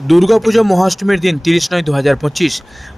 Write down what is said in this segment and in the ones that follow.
দুর্গাপুজো মহাষ্টমীর দিন তিরিশ নয় দু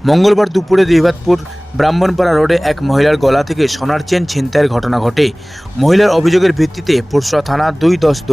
মঙ্গলবার দুপুরে দেবাতপুর ব্রাহ্মণপাড়া রোডে এক মহিলার গলা থেকে সোনার চেন ছিনতাইয়ের ঘটনা ঘটে। মহিলার অভিযোগের ভিত্তিতে পুরসরা থানা দুই দশ দু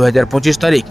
তারিখ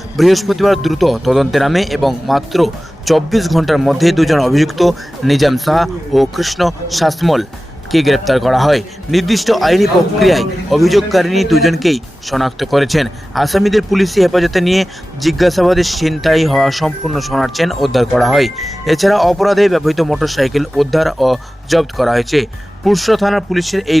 বৃহস্পতিবার দ্রুত তদন্তে নামে এবং মাত্র চব্বিশ ঘণ্টার মধ্যে দুজন অভিযুক্ত নিজাম শাহ ও কৃষ্ণ শাসমল কে গ্রেপ্তার করা হয়? নির্দিষ্ট আইনি প্রক্রিয়ায় অভিযোগকারিণী দুজনকেই শনাক্ত করেছেন। আসামিদের পুলিশি হেফাজতে নিয়ে জিজ্ঞাসাবাদে ছিনতাই হওয়া সম্পূর্ণ সোনার চেন উদ্ধার করা হয়। এছাড়া অপরাধে ব্যবহৃত মোটরসাইকেল উদ্ধার ও জব্দ করা হয়েছে। পুরসরা থানার পুলিশের এই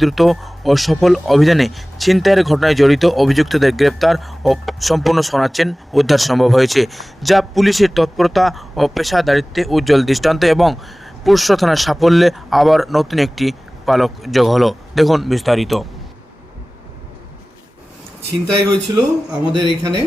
দ্রুত ও সফল অভিযানে ছিনতাইয়ের ঘটনায় জড়িত অভিযুক্তদের গ্রেপ্তার ও সম্পূর্ণ চেন উদ্ধার সম্ভব হয়েছে, যা পুলিশের তৎপরতা ও পেশাদারিত্বে উজ্জ্বল দৃষ্টান্ত এবং পুরসরা থানার সাফল্যে আবার নতুন একটি পালক যোগ হলো। দেখুন বিস্তারিত। ছিনতাই হয়েছিল আমাদের এখানে।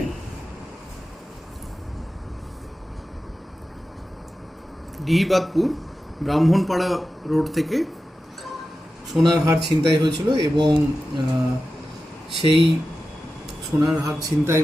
ডিহিবাদপুর, ব্রাহ্মণপাড়া রোড থেকে সোনার হার ছিনতাই হয়েছিল এবং সেই সোনার হার ছিনতাই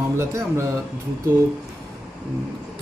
মামলাতে আমরা দ্রুত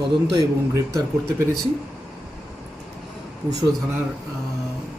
তদন্ত এবং গ্রেপ্তার করতে পেরেছি। পুরসুরা থানার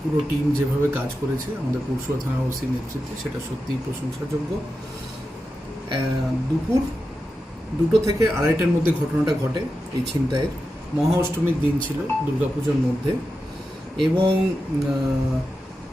পুরো টিম যেভাবে কাজ করেছে, আমাদের পুরসুরা থানার ওসির নেতৃত্বে, সেটা সত্যিই প্রশংসাযোগ্য। দুপুর দুটো থেকে আড়াইটার মধ্যে ঘটনাটা ঘটে এই ছিনতাইয়ের। মহা অষ্টমীর দিন ছিল দুর্গাপুজোর মধ্যে এবং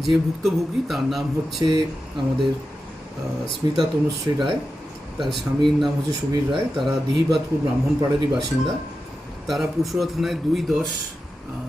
যে ভুক্তভোগী তার নাম হচ্ছে আমাদের স্মিতা তনুশ্রী রায়। তার স্বামীর নাম হচ্ছে সুবীর রায়। তারা দিহিবাদপুর ব্রাহ্মণপাড়ারই বাসিন্দা। তারা পুরসুরা থানায় দুই দশ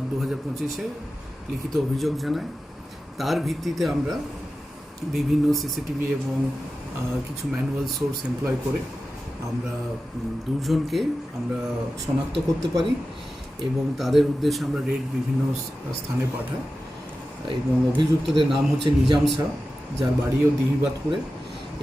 দু হাজার পঁচিশে লিখিত অভিযোগ জানায়। তার ভিত্তিতে আমরা বিভিন্ন সিসিটিভি এবং কিছু ম্যানুয়াল সোর্স এমপ্লয় করে আমরা দুজনকে আমরা শনাক্ত করতে পারি এবং তাদের উদ্দেশ্যে আমরা রেড বিভিন্ন স্থানে পাঠাই। এবং অভিযুক্তদের নাম হচ্ছে নিজাম শাহ, যার বাড়িও দিহিবাদপুরে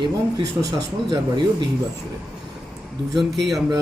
এবং কৃষ্ণ শাসমল, যার বাড়িও দিহিবাদপুরে। দুজনকেই আমরা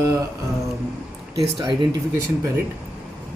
টেস্ট আইডেন্টিফিকেশন প্যারেড,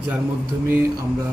যার মাধ্যমে আমরা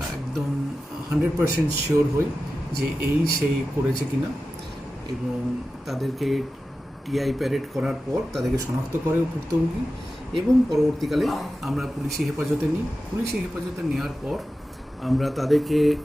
একদম হান্ড্রেড পারসেন্ট শিওর হই যে এই সেই করেছে কিনা এবং তাদেরকে টিআই প্যারেড করার পর তাদেরকে শনাক্ত করে ভুক্তভোগী এবং পরবর্তীকালে আমরা পুলিশি হেফাজতে নিই। পুলিশি হেফাজতে নেওয়ার পর আমরা তাদেরকে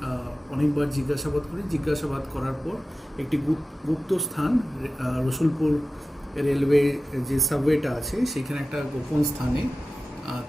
অনেকবার জিজ্ঞাসাবাদ করি। জিজ্ঞাসাবাদ করার পর একটি গুপ- গুপ্ত স্থান রসুলপুর রেলওয়ে যে সাবওয়েটা আছে, সেখানে একটা গোপন স্থানে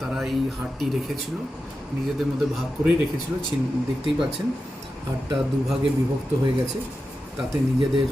তারা এই হাটটি রেখেছিল। নিজেদের মধ্যে ভাগ করেই রেখেছিল। দেখতেই পাচ্ছেন, হাটটা দুভাগে বিভক্ত হয়ে গেছে। তাতে নিজেদের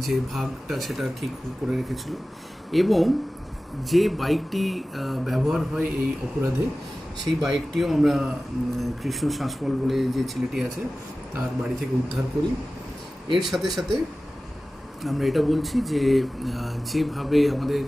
যে ভাগটা সেটা ঠিক করে রেখেছিল। এবং যে বাইকটি ব্যবহার হয় এই অপরাধে, সেই বাইকটিও আমরা কৃষ্ণ শাসমল বলে যে ছেলেটি আছে, তার বাড়ি থেকে উদ্ধার করি। এর সাথে সাথে আমরা এটা বলছি যে যেভাবে আমাদের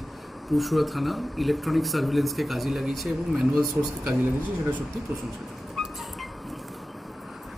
পুরসুরা থানা ইলেকট্রনিক সার্ভিলেন্সকে কাজে লাগিয়েছে এবং ম্যানুয়াল সোর্সকে কাজে লাগিয়েছে সেটা সত্যি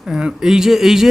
আহ, এই যে এই যে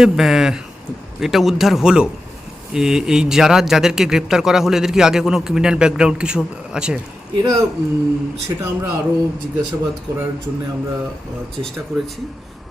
এটা উদ্ধার হলো এই যারা যাদেরকে গ্রেপ্তার করা হলো এদের কি আগে কোনো ক্রিমিনাল ব্যাকগ্রাউন্ড কিছু আছে? এরা সেটা আমরা আরও জিজ্ঞাসাবাদ করার জন্য আমরা চেষ্টা করেছি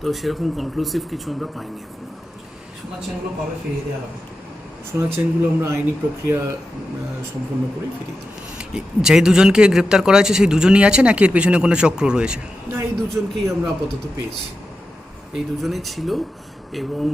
তো সেরকম কনক্লুসিভ কিছু আমরা পাইনি এখন। সোনার চেনগুলো কবে ফিরিয়ে দেওয়া হবে? সোনার চেনগুলো আমরা আইনি প্রক্রিয়া সম্পন্ন করে ফিরি যেই দুজনকে গ্রেপ্তার করা হয়েছে সেই দুজনই আছে নাকি এর পেছনে কোনো চক্র রয়েছে? না এই দুজনকেই আমরা আপাতত পেয়েছি। এই দুজনেই ছিল এবং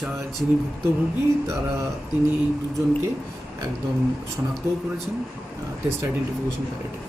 যা যিনি ভুক্তভোগী তারা তিনি এই দুজনকে একদম শনাক্তও করেছেন টেস্ট আইডেন্টিফিকেশন প্যারেডে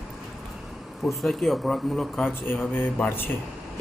পরশুরায় কি অপরাধমূলক কাজ এভাবে বাড়ছে?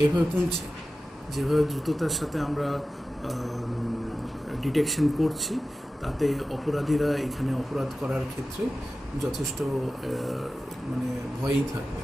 এভাবে কমছে। যেভাবে দ্রুততার সাথে আমরা ডিটেকশন করছি তাতে অপরাধীরা এখানে অপরাধ করার ক্ষেত্রে যথেষ্ট মানে ভয়ই থাকবে।